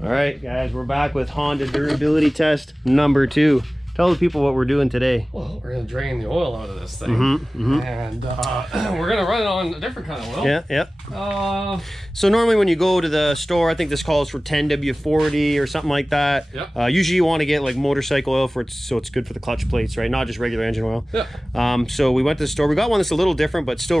right, guys, we're back with Honda durability test number two. Tell the people what we're doing today. Well, we're gonna drain the oil out of this thing, Mhm, and uh, we're gonna run it on a different kind of oil. Yeah, yeah. Uh, So normally when you go to the store, I think this calls for 10W40 or something like that. Yeah. Uh, usually you want to get like motorcycle oil for it, so it's good for the clutch plates, right? Not just regular engine oil. yeah, Um, so we went to the store. We got one that's a little different, but still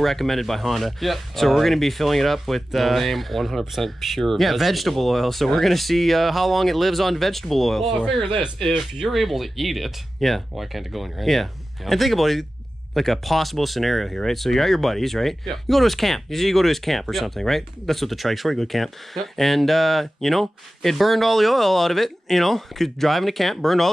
recommended by Honda. yeah. So uh, we're going to be filling it up with uh, name 100% pure. yeah vegetable oil. So we're going to see uh, how long it lives on vegetable oil Well, I figure this: if you're able to eat it, Yeah, why can't it go in your engine? yeah. Yeah. And think about it like a possible scenario here, right? So you're at your buddies, right? Yeah. You go to his camp. You go to his camp or Yeah. something, right? That's what the trike's for. You go to camp. Yeah. And, uh, you know, it burned all the oil out of it, you know, because driving to camp burned all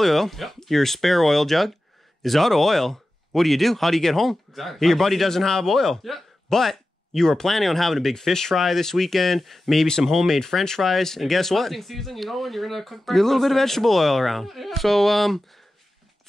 the oil. Yeah. Your spare oil jug is out of oil. What do you do? How do you get home? Exactly. Your buddy doesn't have oil. Yeah. But you were planning on having a big fish fry this weekend, maybe some homemade french fries. And guess what? Season, you know, and you're gonna cook You're a little bit of vegetable oil around. So um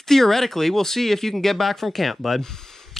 theoretically, we'll see if you can get back from camp, bud.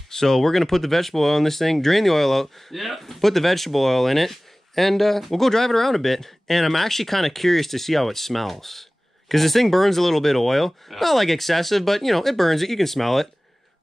So we're gonna put the vegetable oil in this thing, drain the oil out, Yeah. put the vegetable oil in it, and uh, we'll go drive it around a bit. And I'm actually kind of curious to see how it smells. Because this thing burns a little bit of oil. Not like excessive, but you know, it burns it. You can smell it.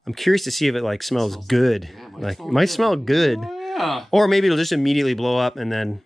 I'm curious to see if it like smells good. Like it might smell good. Yeah. Or maybe it'll just immediately blow up and then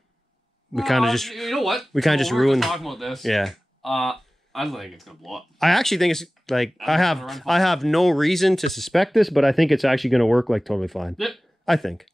we kind of just You know what? we kinda So just we're gonna ruined- Talk about this. yeah. Uh, I think it's gonna blow up. I actually think it's like I I'm have I have no reason to suspect this, but I think it's actually going to work like totally fine. Yep. I think,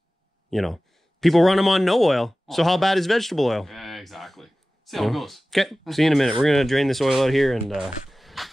you know, people run them on no oil. So how bad is vegetable oil? Yeah, exactly. See how it goes. Okay, see you in a minute. We're going to drain this oil out here, and uh,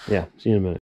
yeah, see you in a minute.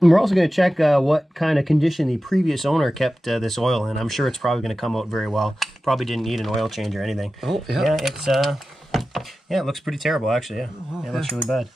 And we're also going to check uh, what kind of condition the previous owner kept uh, this oil in. I'm sure it's probably going to come out very well. Probably didn't need an oil change or anything. Oh Yeah, it's uh, yeah, it looks pretty terrible actually. Yeah, yeah, it looks really bad.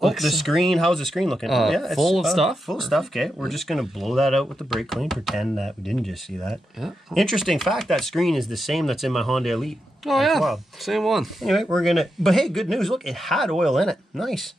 oh, the screen. How's the screen looking? Uh, yeah, it's, full of stuff? Full of stuff. Okay, we're just gonna blow that out with the brake clean. Pretend that we didn't just see that. Yeah. Interesting fact: that screen is the same that's in my Honda Elite. Oh yeah. Same one. Anyway, we're gonna. But hey, good news. Look, it had oil in it. Nice.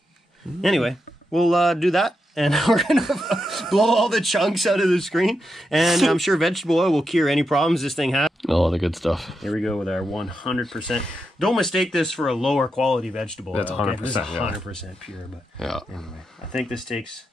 Anyway, we'll uh, do that, and we're gonna blow all the chunks out of the screen, and I'm sure vegetable oil will cure any problems this thing has. Oh, the good stuff. Here we go with our 100%. Don't mistake this for a lower quality vegetable That's oil. okay? This is 100%, yeah. pure, but Yeah. anyway, I think this takes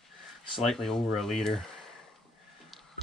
slightly over a liter.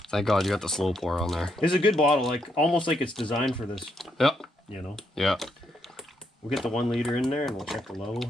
Thank God you got the slow pour on there. This is a good bottle, like almost like it's designed for this. Yep. You know, Yeah. we'll get the one liter in there and we'll check the low.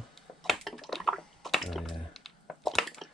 Oh yeah,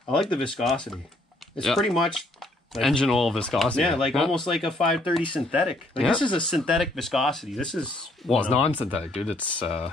I like the viscosity. It's Yeah. pretty much Like- Engine oil viscosity. yeah, like almost like a 530 synthetic. Like Yeah. this is a synthetic viscosity. This is Well, it's know- non-synthetic, dude. It's uh,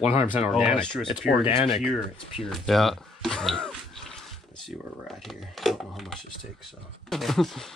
100% organic. Oh, organic. that's true. It's, It's, pure. organic. It's pure. It's pure. Yeah. Let's see where we're at here. I don't know how much this takes. So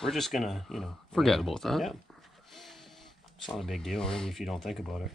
we're just gonna, you know, Forget about that. Yeah, it's not a big deal, really, if you don't think about it.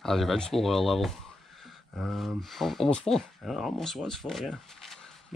How's your vegetable oil level? Um, almost full. almost was full. Yeah.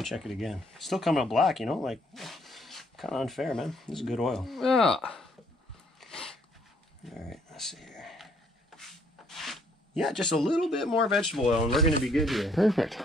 Check it again. Still coming out black. You know, like kind of unfair, man. This is good oil. Yeah. All right. Let's see here. Yeah, just a little bit more vegetable oil, and we're gonna be good here. Perfect.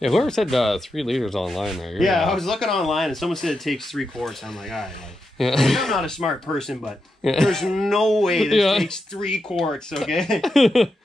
Yeah, whoever said uh, three liters online there. Yeah, I was looking online, and someone said it takes three quarts. I'm like, all right, like. Yeah. I'm not a smart person, but there's no way this Yeah. takes three quarts, okay?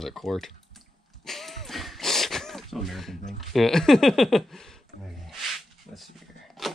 It's a quart. It's an American thing. Yeah. Okay, let's see here.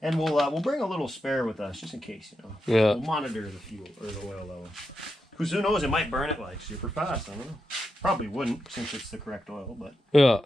And we'll uh, we'll bring a little spare with us just in case, you know. Yeah. We'll monitor the fuel or the oil level. Because who knows, it might burn it like super fast. I don't know. Probably wouldn't since it's the correct oil, but yeah.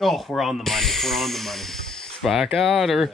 oh, we're on the money. We're on the money. Back at her.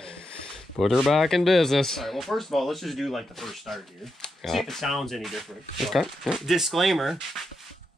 Put her back in business. All right. Well, first of all, let's just do like the first start here. Yeah. See if it sounds any different. So, Okay. yeah. Disclaimer: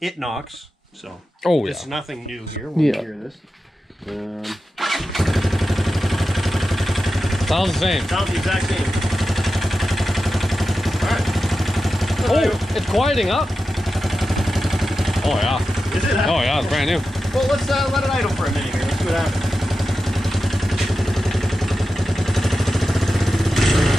It knocks. So Oh, yeah. It's nothing new here when Yeah. hear this. Um, Sounds the same. sounds the exact same. Alright. Oh, it's quieting up. Oh, yeah. Is it? Oh, yeah, it's brand new. Well, let's uh, let it idle for a minute here. Let's see what happens.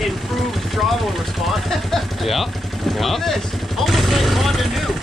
Improved throttle response. Yeah. Look Yeah. at this. Almost like Honda new.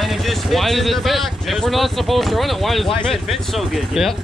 Kind of just fits Why does in it the fit? back. If just we're not supposed to run it, why does Why it does fit? it fit so good? you Yeah.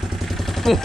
Yeah,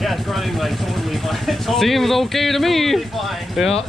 Yeah, it's running like totally fine. totally, Seems okay to me. totally fine. Yeah.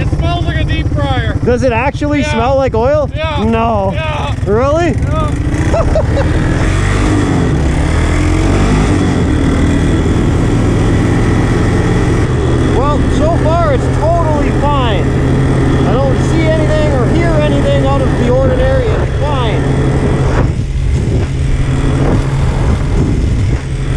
It smells like a deep fryer. Does it actually Yeah. smell like oil? Yeah. No. Yeah. Really? yeah. Well, so far it's totally fine. I don't see anything or hear anything out of the ordinary. It's fine.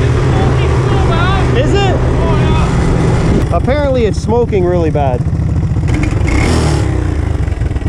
It's smoking so bad. Is it? Oh yeah. Apparently it's really bad.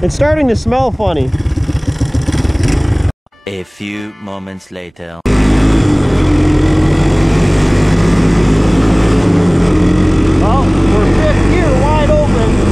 It's starting to smell funny. A few moments later. Well, we're fifth gear wide open.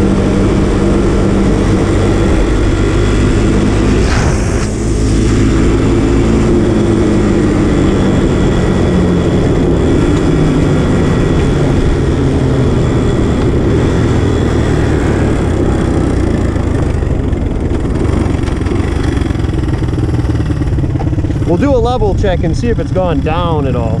We'll do a level check and see if it's gone down at all.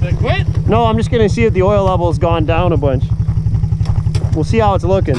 Did it quit? No, I'm just gonna see if the oil level has gone down a bunch. We'll see how it's looking.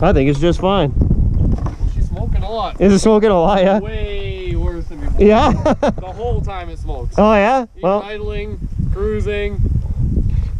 I think it's just fine. She's smoking a lot. Is it smoking a lot, yeah? Way worse than before. Yeah? The whole time it smokes. oh, yeah? Even Well, idling, cruising.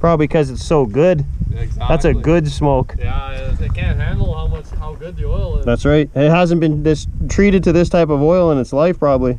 probably because it's so good. Exactly. That's a good smoke. Yeah, it, it can't handle how much how good the oil is. That's right. It hasn't been this treated to this type of oil in its life, probably.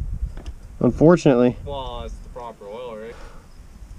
Unfortunately. well, it's the proper oil, right?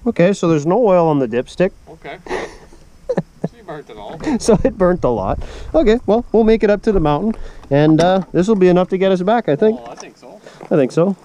Okay, so there's no oil on the dipstick, Okay. burnt it all. so it burnt a lot. Okay, well, we'll make it up to the mountain, and uh, this will be enough to get us back, I think. Oh, I think so. I think so.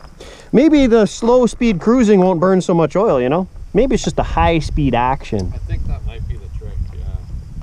Maybe the slow speed cruising won't burn so much oil, you know? Maybe it's just a high speed action. I think that might be the trick. Yeah.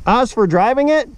As for driving it,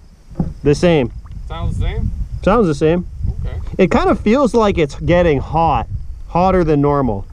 the same. Sounds the same. Sounds the same. Okay. It kind of feels like it's getting hot, hotter than normal.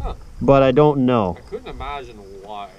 Huh. But I don't know. I couldn't imagine why.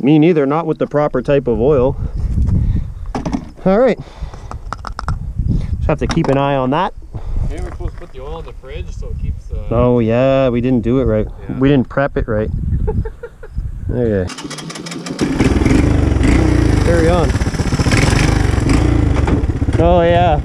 Me neither, not with the proper type of oil. All right. Just have to keep an eye on that. Maybe we're supposed to put the oil in the fridge so it keeps. Uh, Oh yeah, we didn't do it right. Yeah. We didn't prep it right. okay. Carry on. Oh yeah.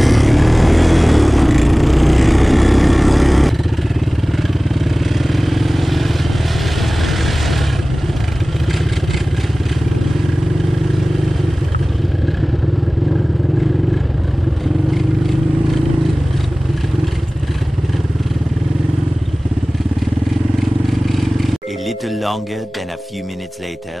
A little longer than a few minutes later.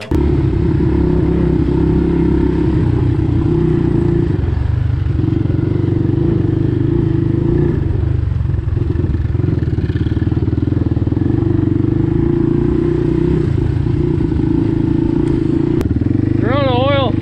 You're out of oil.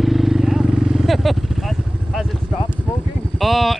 Has, has it stopped smoking? Uh,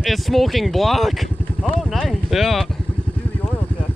it's smoking black. Oh nice. Yeah. We should do the oil check.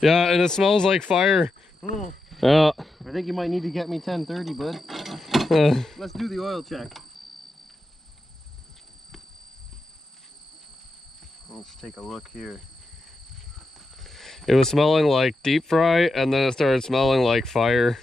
Yeah, and it smells like fire. Hmm. Yeah. I think you might need to get me 1030, bud. Uh, Let's do the oil check. Let's take a look here. it was smelling like deep fry, and then it started smelling like fire,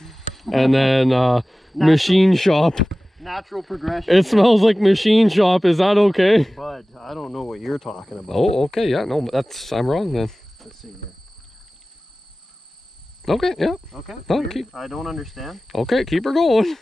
and then uh, machine shop. Natural progression. It smells like machine shop. Is that okay? Bud, I don't know what you're talking about. Oh, okay. Yeah, no, that's I'm wrong then. Let's see here. Okay, yeah. Okay. Keep- I don't understand. Okay, keep her going.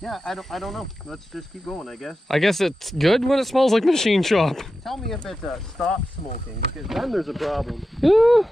Yeah, I don't. I don't know. Let's just keep going. I guess. I guess it's good when it smells like machine shop. Tell me if it uh, stops smoking, because then there's a problem. Yeah.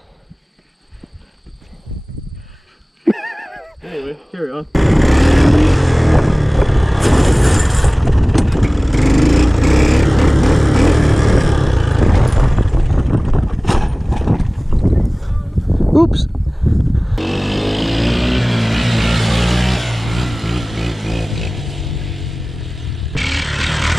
Anyway, carry on.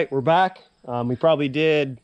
Right, we're back. Um, we probably did,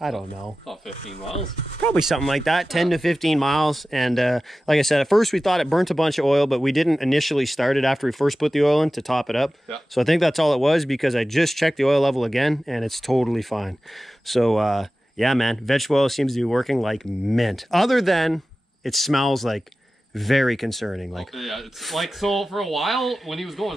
I don't know, About 15 miles. probably something like that 10 to 15 miles and uh, like i said at first we thought it burnt a bunch of oil but we didn't initially start it after we first put the oil in to top it up Yeah. so i think that's all it was because i just checked the oil level again and it's totally fine so uh, yeah man vegetable oil seems to be working like mint other than it smells like very concerning like Yeah, it's like so for a while when he was going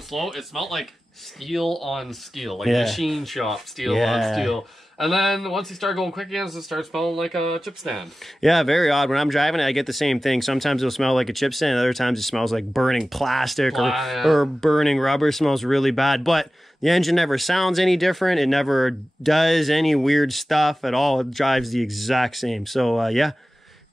slow, it smelled like steel on steel, like Yeah. machine shop steel Yeah. on steel. And then once you start going quick again, it starts smelling like a chip stand. Yeah, very odd. When I'm driving it, I get the same thing. Sometimes it'll smell like a chip stand. Other times it smells like burning plastic or, Pla- or burning rubber. It smells really bad. But the engine never sounds any different. It never does any weird stuff at all. It drives the exact same. So uh, yeah,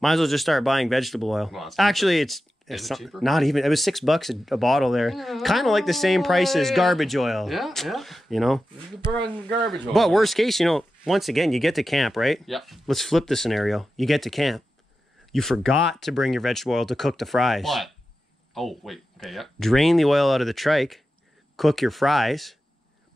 might as well just start buying vegetable oil. Well. Actually, it's. It's Is it cheaper? not even. It was six bucks a, a bottle there. Kind of like the same price as garbage oil. Yeah, yeah. You know. You burn garbage. Oil. But worst case, you know, once again, you get to camp, right? Yep. Let's flip the scenario. You get to camp. You forgot to bring your vegetable oil to cook the fries. But oh wait, okay, yeah. Drain the oil out of the trike, cook your fries,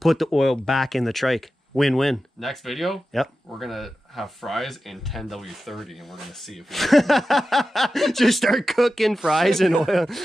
put the oil back in the trike. Win win. Next video, Yep. we're gonna have fries in 10W30, and we're gonna see if we. Just start cooking fries in oil.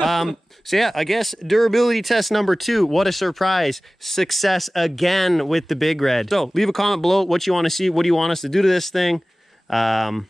Um, so yeah, I guess durability test number two. What a surprise! Success again with the big red. So leave a comment below what you want to see. What do you want us to do to this thing? Um,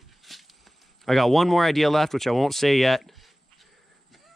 I got one more idea left, which I won't say yet.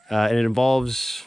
Uh, and it involves.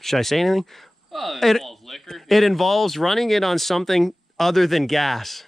Should I say anything? Oh, It- involves liquor. It involves running it on something other than gas.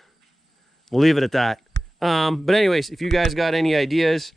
We'll leave it at that. Um, but anyways, if you guys got any ideas,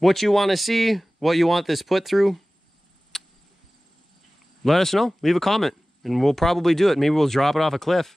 what you want to see, what you want this put through, let us know. Leave a comment, and we'll probably do it. Maybe we'll drop it off a cliff.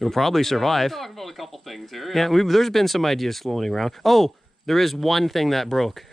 It'll probably survive. Talk about a couple things here. Yeah, we there's been some ideas floating around. Oh, there is one thing that broke.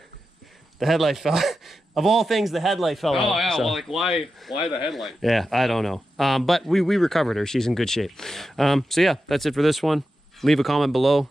The headlight fell. of all things, the headlight fell Oh out. yeah, so- well, like why? Why the headlight? yeah, I don't know. Um, but we, we recovered her. She's in good shape. Um, so yeah, that's it for this one. Leave a comment below.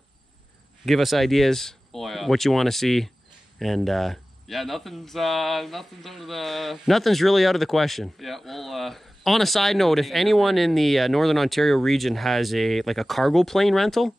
Give us ideas, Oh yeah. what you want to see, and uh, Yeah, nothing's uh, nothing's out of the. nothing's really out of the question. Yeah, we'll. Uh, On a side note, if anyone in the uh, Northern Ontario region has a like a cargo plane rental,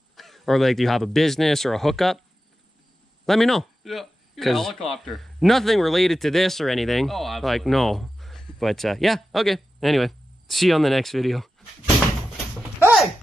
or like you have a business or a hookup, let me know. yeah, get a 'Cause- helicopter. Nothing related to this or anything. Oh, absolutely. Like no, but uh, yeah, okay. Anyway, see you on the next video. Hey!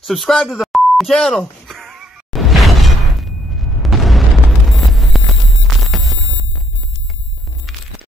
Subscribe to the channel.